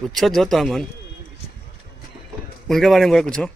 पूछो जो तो अमन। उनके बारे में कुछ ये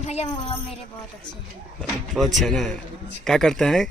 भैया मेरे बहुत अच्छे हैं। बहुत अच्छा है ना। क्या करते हैं?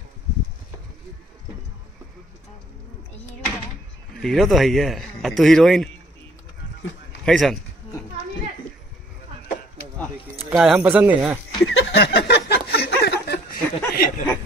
हीरो है। हीरो तो है ही है। और तू हीरोइन? कैसन क्या है, हम पसंद नहीं है।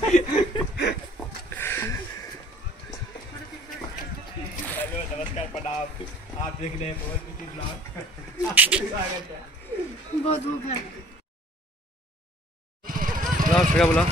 हाँ, क्या बोला।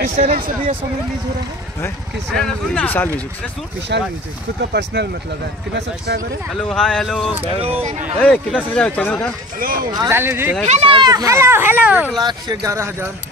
किस चैनल से भैया सॉन्ग रिलीज़ हो रहा है? हैं? Vishal music Vishal music. खुद का पर्सनल मतलब है। कितना सब्सक्राइबर है? हेलो हाय हेलो ए, कितना सब्सक्राइबर चैनल का? चैनल का सब्सक्राइबर कितना है? हेलो हेलो लाख से ग्यारह हज़ार।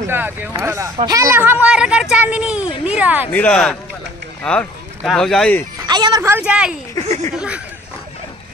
हेलो हम और अगर चांदनी नीरज। नीरज और? भौजाई। आई हमर भौजाई।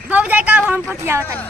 भौजाई का हम पतिया बतानी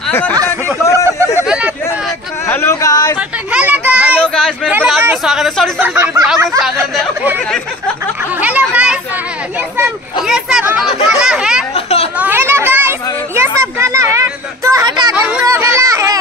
hello guys hello guys hello guys मेरे ब्लॉग में स्वागत है। सॉरी सॉरी सॉरी ब्लॉग में स्वागत है हेलो गाइस ये सब ये सब गला है हेलो गाइस ये सब गला है तो हटा दो वो गला है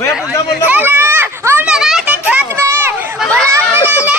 खेत में आए हेलो हम लोग आए खेत में गुलाब बनाने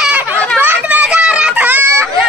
रोड में जा रहा था।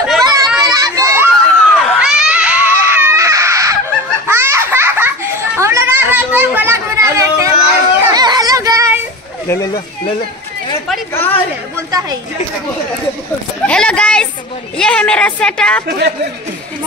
गुलाब बनाने हम लोग आ रहे गुलाब बना रहे हेलो गाइस ले ले ले ले ले। हेलो गाइस ये। है मेरा सेटअप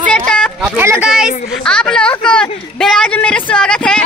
सेटअप हेलो गाइस आप लोगों को बिराज मेरा स्वागत है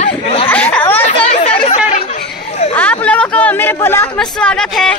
सॉरी सॉरी सॉरी आप लोगों को मेरे ब्लॉग में स्वागत है।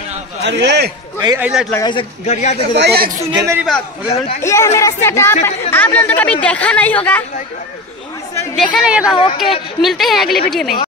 अरे लाइट गरिया सुनिए मेरी बात। ये है मेरा सेटअप आप लोगों ने कभी देखा नहीं होगा। देखा नहीं होगा ओके मिलते हैं अगली वीडियो में।